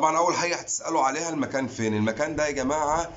طبعا أول حاجة هتسألوا عليها المكان فين؟ المكان ده يا جماعة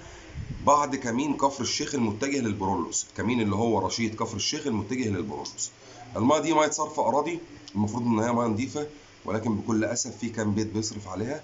بعد كمين كفر الشيخ المتجه للبرولوس الكمين اللي هو رشيد كفر الشيخ المتجه للبرولوس. المايه دي مية صرف أراضي المفروض إن هي مية نظيفه ولكن بكل أسف في كام بيت بيصرف عليها.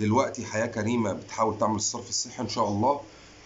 دلوقتي حياة كريمة بتحاول تعمل الصرف الصحي إن شاء الله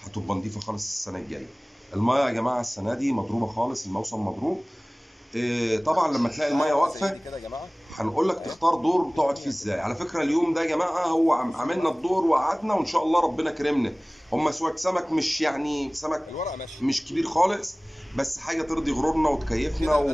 هتبقى نظيفه خالص السنة الجاية. المايه يا جماعة السنة دي مضروبة خالص الموسم مضروب. طبعا لما تلاقي المايه واقفة هنقول لك تختار دور تقعد فيه إزاي. على فكرة اليوم ده يا جماعة هو عم- عملنا الدور وقعدنا وإن شاء الله ربنا كرمنا هم سواك سمك مش يعني سمك مش كبير خالص بس حاجة ترضي غرورنا وتكيفنا و...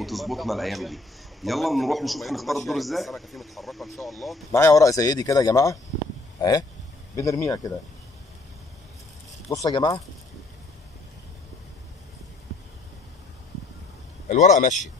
وتظبطنا الأيام دي. يلا نروح نشوف هنختار الدور إزاي. السمكه فيه متحركة إن شاء الله. معايا ورقة زي دي كده يا جماعة؟ أهي. بنرميها كده. بصوا يا جماعة. الورقة ماشية.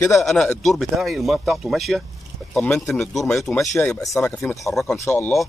كده أنا الدور بتاعي الميه بتاعته ماشية. اطمنت إن الدور ميته ماشية يبقى السمكة فيه متحركة إن شاء الله.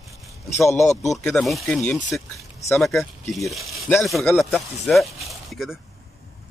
إن شاء الله الدور كده ممكن يمسك سمكة كبيرة. نقلف الغلة بتاعتي إزاي؟ كده.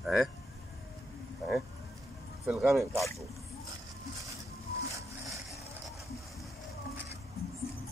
أهي. أهي. في الغامق بتاع الدور.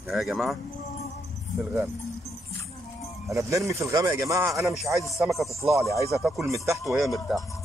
أهي يا جماعة. في الغامق. أنا بنرمي في الغامق يا جماعة أنا مش عايز السمكة تطلع لي عايزها تاكل من تحت وهي مرتاحة.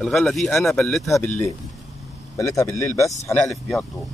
الغلة دي أنا بلتها بالليل بلتها بالليل بس هنقلف بيها الدور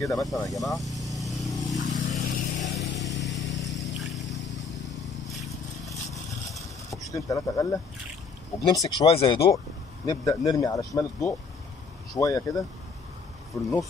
كده مثلا يا جماعة. كوبشتين ثلاثة غلة؟ وبنمسك شوية زي ضوء نبدأ نرمي على شمال الضوء شوية كده في النص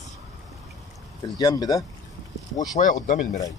في الجنب ده وشوية قدام المراية.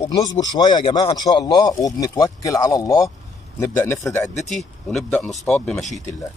وبنصبر شوية يا جماعة إن شاء الله وبنتوكل على الله. نبدأ نفرد عدتي ونبدأ نصطاد بمشيئة الله.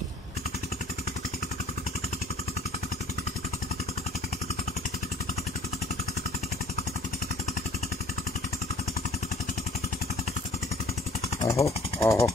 أهو أهو.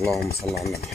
اللهم صل على النبي.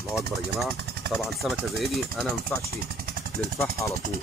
الله أكبر يا جماعة. طبعا سمكة زي دي أنا ما ينفعش للفح على طول.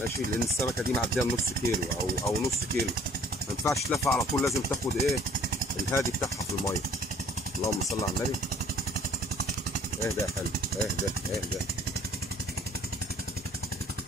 ماشي؟ لأن السمكة دي معدية نص كيلو أو أو نص كيلو. ما ينفعش تلفها على طول لازم تاخد إيه؟ الهادي بتاعها في المية. اللهم صل على النبي. اهدى يا حلو. اهدى اهدى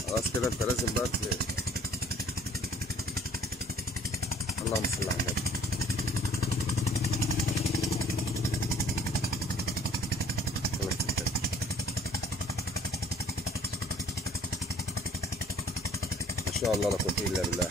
خلاص كده أنت لازم بقى اللهم صل على النبي الله يسلمك. ما شاء الله لا قوة إلا بالله.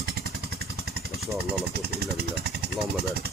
ما شاء الله لا قوة إلا بالله. اللهم بارك.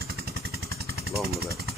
اللهم بارك.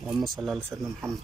اللهم صل على سيدنا محمد.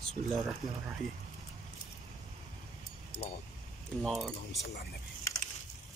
بسم الله الرحمن الرحيم. الله اللهم صل على النبي.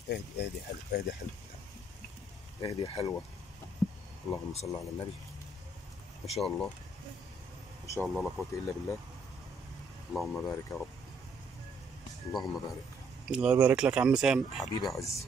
اهدي اهدي حلو اهدي حلو اهدي حلوة. اللهم صل على النبي. ما شاء الله. ما شاء الله لا قوة إلا بالله. اللهم بارك يا رب. اللهم بارك. الله يبارك لك يا عم سامح حبيبي عز.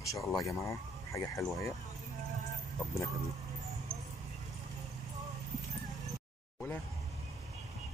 ما شاء الله يا جماعة. حاجة حلوة أهي. ربنا يكرمك. ولا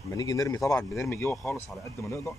لما نيجي نرمي طبعا بنرمي جوه خالص على قد ما نقدر.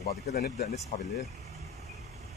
وبعد كده نبدأ نسحب الإيه؟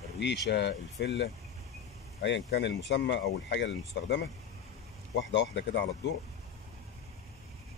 الريشة الفلة ايا كان المسمى أو الحاجة المستخدمة. واحدة واحدة كده على الضوء.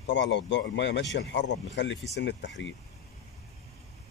طبعا لو الضوء المية ماشية نحرب نخلي فيه سن التحرير.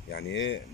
يعني إيه؟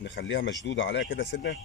نخليها مشدودة عليها كده سنة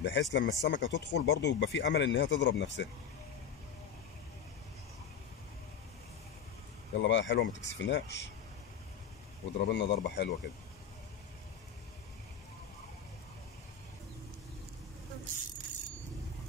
بحيث لما السمكة تدخل برضو يبقى في أمل إن هي تضرب نفسها. يلا بقى حلوة ما تكسفناش. واضرب لنا ضربة حلوة كده.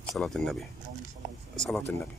صلاة النبي. صلاة النبي.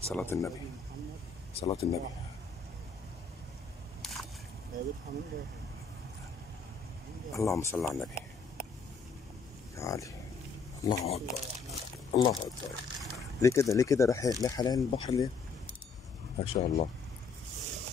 صلاة النبي. صلاة النبي. اللهم صل على النبي. تعالي الله أكبر. الله أكبر. ليه كده؟ ليه كده؟ راح ليه حلال البحر ليه؟ ما شاء الله.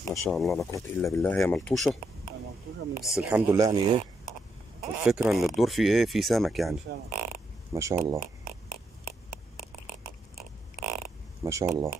ما شاء الله لا قوة إلا بالله. هي ملطوشة. بس الحمد لله يعني إيه الفكرة إن الدور فيه إيه فيه سمك يعني. ما شاء الله. ما شاء الله.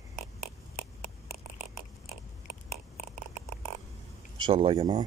ما شاء الله يا جماعة.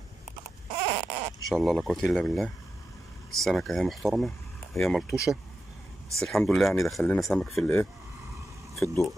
ما شاء الله لا قوة إلا بالله. السمكة هي محترمة هي ملطوشة. بس الحمد لله يعني دخل لنا سمك في الايه في الدور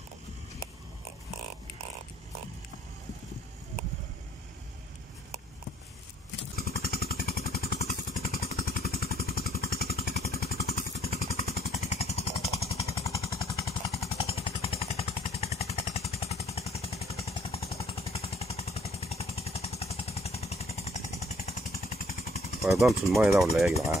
فيضان في المايه ده ولا إيه يا جدعان؟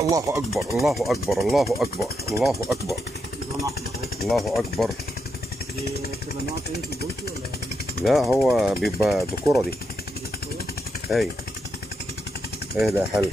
الله أكبر الله أكبر الله أكبر الله أكبر. الله أكبر. لا هو بيبقى ديكورة دي؟ أي. إيه ده يا حلو.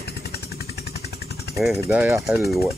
إيه ده يا حلو.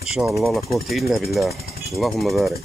إن شاء الله لا قوة إلا بالله. اللهم بارك.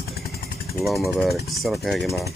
اللهم بارك. السمكة يا جماعة.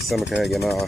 السمكة يا جماعة.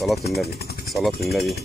صلاة النبي صلاة النبي.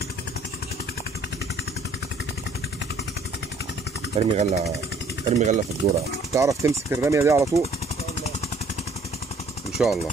ارمي غلة ارمي غلة في الدورة. تعرف تمسك الرمية دي على طول؟ إن شاء الله.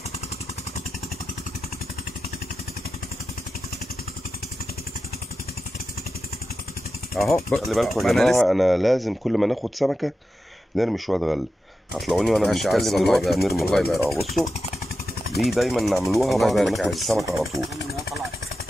أهو. خلي بالكم ما يا جماعة أنا لازم كل ما ناخد سمكة نرمي شوية غلة. هتلاقوني وأنا بنتكلم دلوقتي بنرمي غلة. آه بصوا دي دايما نعملوها بعد ما ناخد. السمكه على طول.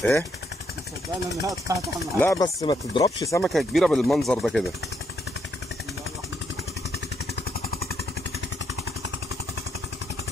إيه ان طلعت. لا بس ما تضربش سمكة كبيرة بالمنظر ده كده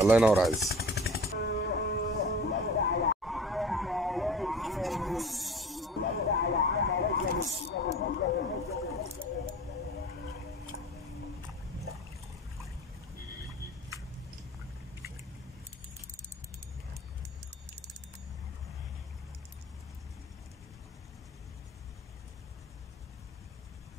الله ينور عز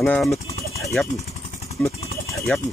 أنا مت... يا ابني مت... يا ابني.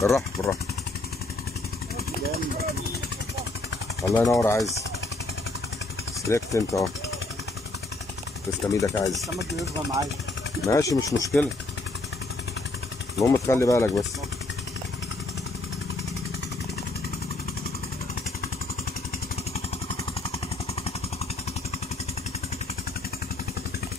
بالراحة بالراحة. الله ينور عز. سلكت انت اهو. تسلم إيدك معايا ماشي مش مشكلة. المهم تخلي بالك بس.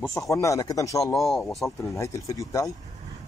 بص يا اخوانا أنا كده ان شاء الله وصلت لنهاية الفيديو بتاعي.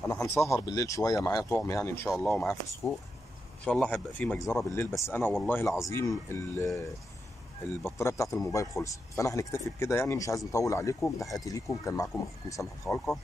أنا هنسهر بالليل شوية معايا طعم يعني ان شاء الله ومعايا فسفور ان شاء الله هيبقى في مجزرة بالليل بس أنا والله العظيم ال- البطارية بتاعت الموبايل خلصت. فانا هنكتفي بكده يعني مش عايز نطول عليكم. تحياتي ليكم. كان معاكم أخوكم سامح الخالقه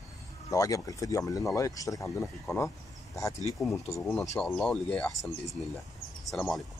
لو عجبك الفيديو اعمل لنا لايك واشترك عندنا في القناة. تحياتي ليكم وانتظرونا إن شاء الله واللي جاي أحسن بإذن الله. السلام عليكم.